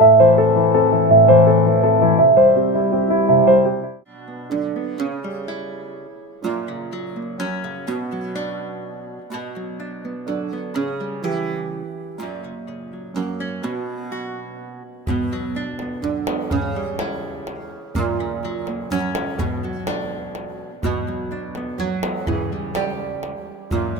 you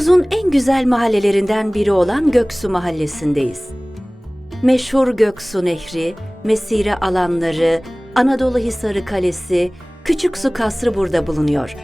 Beykoz'un en güzel mahallelerinden biri olan Göksu Mahallesi'ndeyiz. Meşhur Göksu Nehri, mesire alanları, Anadolu Hisarı Kalesi, Küçük Su Kasrı burada bulunuyor.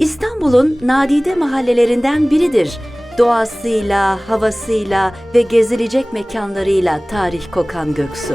İstanbul'un nadide mahallelerinden biridir. Doğasıyla, havasıyla ve gezilecek mekanlarıyla tarih kokan Göksu.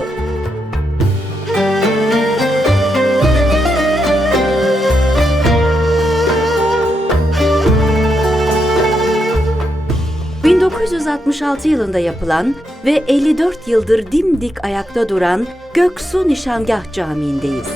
...1966 yılında yapılan ve 54 yıldır dimdik ayakta duran Göksu Nişangah Camii'ndeyiz.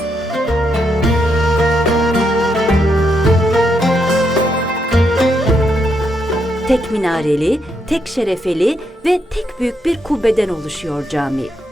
Tek minareli, tek şerefeli ve tek büyük bir kubbeden oluşuyor cami.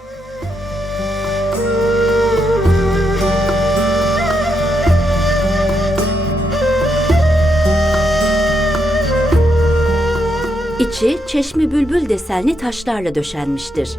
İçi çeşmi bülbül desenli taşlarla döşenmiştir.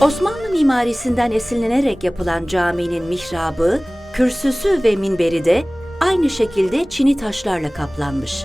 Osmanlı mimarisinden esinlenerek yapılan caminin mihrabı, kürsüsü ve minberi de aynı şekilde çini taşlarla kaplanmış.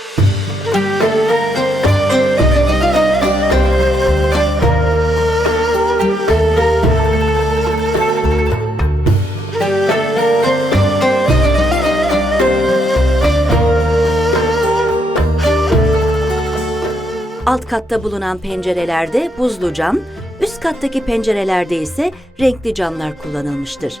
Alt katta bulunan pencerelerde buzlu cam, üst kattaki pencerelerde ise renkli camlar kullanılmıştır.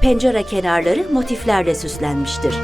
Pencere kenarları motiflerle süslenmiştir.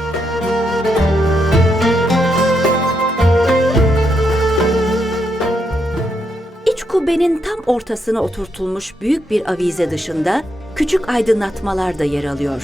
İç kubbenin tam ortasına oturtulmuş büyük bir avize dışında küçük aydınlatmalar da yer alıyor.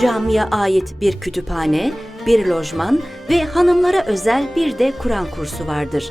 Camiye ait bir kütüphane, bir lojman ve hanımlara özel bir de Kur'an kursu vardır.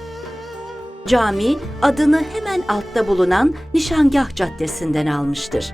Cami adını hemen altta bulunan Nişangah Caddesi'nden almıştır.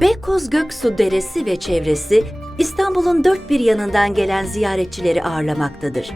Beykoz Göksu Deresi ve çevresi İstanbul'un dört bir yanından gelen ziyaretçileri ağırlamaktadır.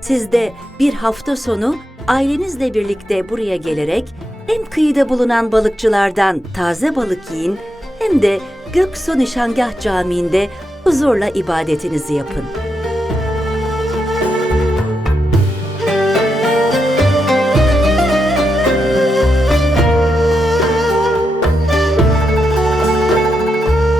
Siz de bir hafta sonu ailenizle birlikte buraya gelerek hem kıyıda bulunan balıkçılardan taze balık yiyin hem de Göksu Nişangah Camii'nde huzurla ibadetinizi yapın.